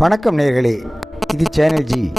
வணக்கம் நேர்களே இது channel G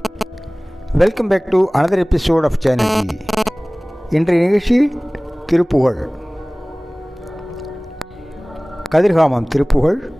welcome back to another episode of channel G இன்றைய நிகழ்ச்சி திருப்புகழ். கதிர்காமம் திருப்புகழ்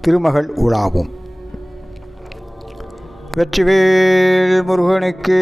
திருமகள் உலாவும். வெற்றிவேல் முருகனுக்கு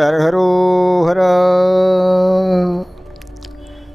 அரகரோகரா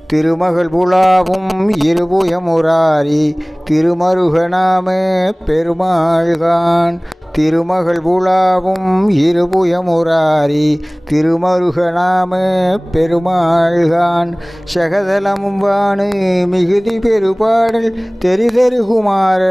திருமகள் உலாவும் இருபுயமுராரி திருமருகனாமே பெருமாள்கான். திருமகள் புலாவும் இருபுயமுராரி திருமருகனாம பெருமாள்கான். சகதலமும் வானு மிகுதி பெருபாடல் தெரிதருகுமார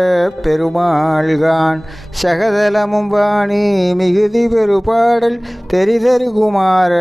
பெருமாள்கான். சகதலமும் வாணி மிகுதி பெருபாடல் தெரிதருகுமார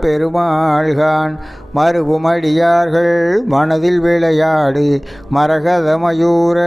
பெருமாள்கான். மறுபுமடியார்கள் மனதில் விளையாடு மரகதமயூர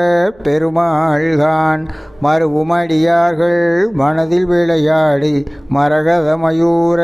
பெருமாள்கான். மறுபுமடியார்கள் மனதில் விளையாடி மரகத மயூர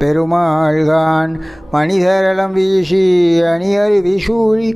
பெருமாள்கான் மனிதரளம் வீசி அணியறி விஷூழி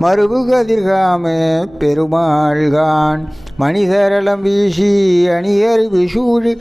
மறுபு கதிர்காமே பெருமாள்கான் மனிதரளம் வீசி அணியறி விஷூழி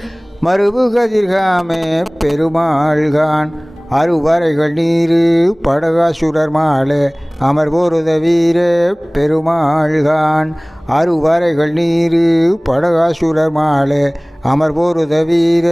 மறுபு கதிர்காமே பெருமாள்கான் அறுவரைகள் நீரு படகாசுரர் மாலை அமர்பொருத வீர பெருமாள்கான். அறுவரைகள் நீரு படகாசுரர் மாலே அமர்பொருத வீர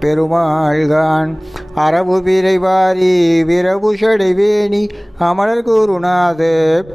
பெருமாள்கான். அரபு விரைவாரி விரவு வேணி அமரர் குருநாத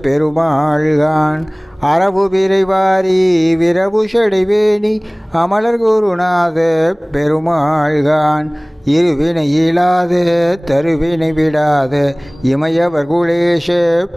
பெருமாள்கான். அரபு விரைவாரி விரவு செடைவேணி அமலர் குருநாத பெருமாள்கான். இருவினை இயலாத தருவினை விடாத இமையவர் குலேஷ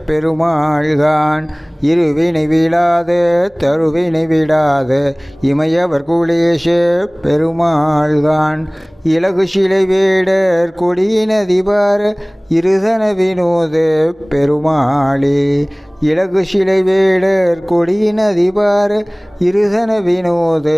பெருமாள்கான் இருவினை விடாது தருவினை விடாது. இமையவர் குலேஷ பெருமாள்தான். இலகு சிலை வேடர் கொடியினதிபார இருதன வினோது பெருமாளே. இலகு சிலை வேடர் கொடியினதிபார் இருதன வினோத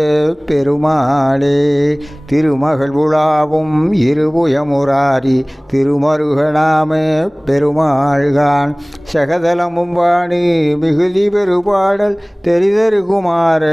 பெருமாளே. திருமகள் உலாவும் இருபுயமுராரி திருமருகனாம பெருமாள்கான். சகதலமும் வாணி மிகுதி பெருபாடல் தெரிதருகுமார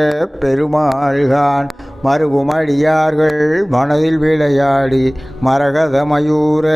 பெருமாள்கான். மறுபுமடியார்கள் மனதில் விளையாடி மரகதமயூர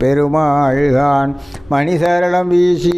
பெருமாள்தான். பெருமாள்கான் மணிசரளம் வீசி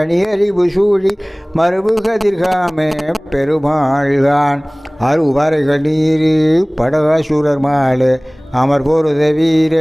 அணியறிவு சூழி மறுபுகதிர்காமே பெருமாள்கான் அருவரைகள் நீரு படகாசுரர் மாலே அமர் பொருத வீர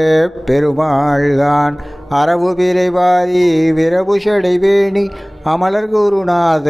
பெருமாள்கான் அரபு விரைவாரி விரபுஷடை வேணி அமலர் குருநாத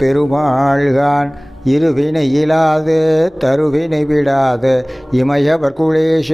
பெருமாள்கான் இருவினை இலாது தருவினை விடாது. இமயவர் குலேஷ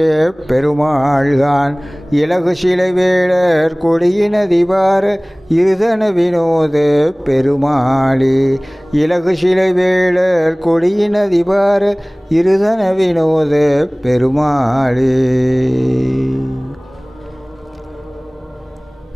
பெருமாள்கான் இலகு சிலை வேடர் கொடியினதிவார இருதன வினோது பெருமாளி. இலகு சிலை வேடர் கொடியினதிவார இருதன வினோது பெருமாளி.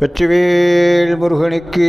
வெற்றிவேல் முருகனுக்கு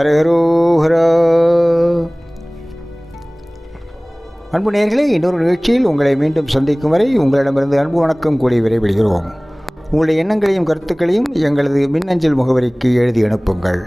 அரகரோகரா அன்பு நேர்களே இன்னொரு நிகழ்ச்சியில் உங்களை மீண்டும் சந்திக்கும் வரை உங்களிடமிருந்து அன்பு வணக்கம் கூடி விரைவிடுகிறோம் உங்களுடைய எண்ணங்களையும் கருத்துக்களையும் எங்களது மின்னஞ்சல் முகவரிக்கு எழுதி அனுப்புங்கள்.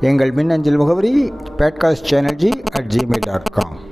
எங்கள் மின்னஞ்சல் முகவரி podcast channel G at Gmail dot com